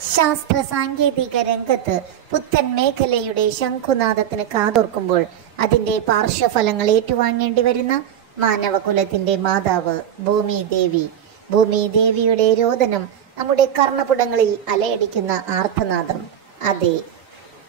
ശാസ്ത്ര സാങ്കേതിക രംഗത്ത് പുത്തൻ മേഖലയുടെ ശംഖുനാദത്തിന് കാതോർക്കുമ്പോൾ അതിന്റെ പാർശ്വഫലങ്ങൾ ഏറ്റുവാങ്ങേണ്ടി വരുന്ന മാനവകുലത്തിന്റെ മാതാവ് ഭൂമി ദേവി ഭൂമി ദേവിയുടെ രോദനം നമ്മുടെ കർണപുടങ്ങളിൽ അലയടിക്കുന്ന ആർത്തനാദം. അതെ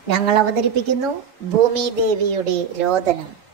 ഞങ്ങൾ അവതരിപ്പിക്കുന്നു ഭൂമി ദേവിയുടെ രോദനം.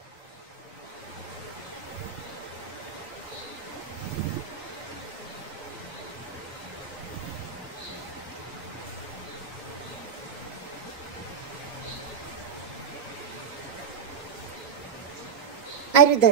അരുത്.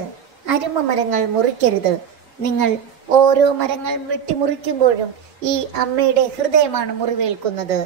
അരുമ മരങ്ങൾ മുറിക്കരുത്. നിങ്ങൾ ഓരോ മരങ്ങൾ വെട്ടിമുറിക്കുമ്പോഴും ഈ അമ്മയുടെ ഹൃദയമാണ് മുറിവേൽക്കുന്നത്.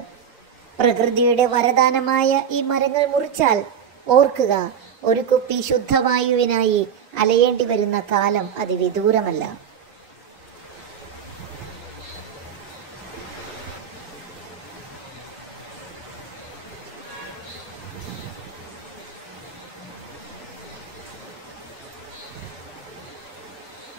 പ്രകൃതിയുടെ വരദാനമായ ഈ മരങ്ങൾ മുറിച്ചാൽ ഓർക്കുക ഒരു കുപ്പി ശുദ്ധവായുവിനായി അലയേണ്ടി വരുന്ന കാലം അതിവിദൂരമല്ല.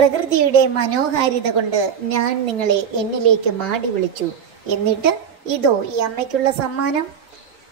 പ്രകൃതിയുടെ മനോഹാരിത കൊണ്ട് ഞാൻ നിങ്ങളെ എന്നിലേക്ക് മാടി വിളിച്ചു. എന്നിട്ട് ഇതോ ഈ അമ്മയ്ക്കുള്ള സമ്മാനം?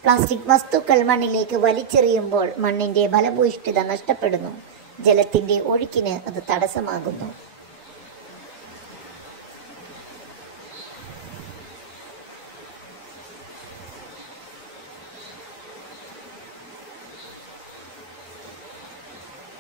പ്ലാസ്റ്റിക് വസ്തുക്കൾ മണ്ണിലേക്ക് വലിച്ചെറിയുമ്പോൾ മണ്ണിന്റെ ഫലഭൂയിഷ്ഠിത നഷ്ടപ്പെടുന്നു. ജലത്തിന്റെ ഒഴുക്കിന് അത് തടസ്സമാകുന്നു.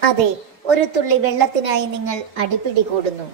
അതെ ഒരു തുള്ളി വെള്ളത്തിനായി നിങ്ങൾ അടിപിടി കൂടുന്നു.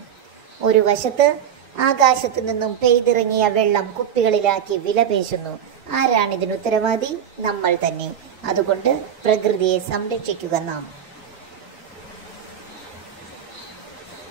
ഒരു വശത്ത് ആകാശത്തു നിന്നും പെയ്തിറങ്ങിയ വെള്ളം കുപ്പികളിലാക്കി വിലപേശുന്നു ആരാണിതിന് ഉത്തരവാദി? നമ്മൾ തന്നെ. അതുകൊണ്ട് പ്രകൃതിയെ സംരക്ഷിക്കുക നാം.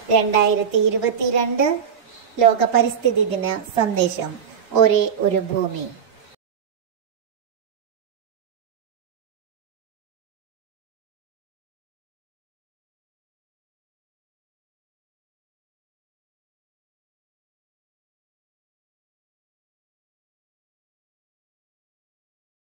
രണ്ടായിരത്തി ഇരുപത്തിരണ്ട് ലോക പരിസ്ഥിതി ദിന സന്ദേശം. ഒരേ ഒരു ഭൂമി.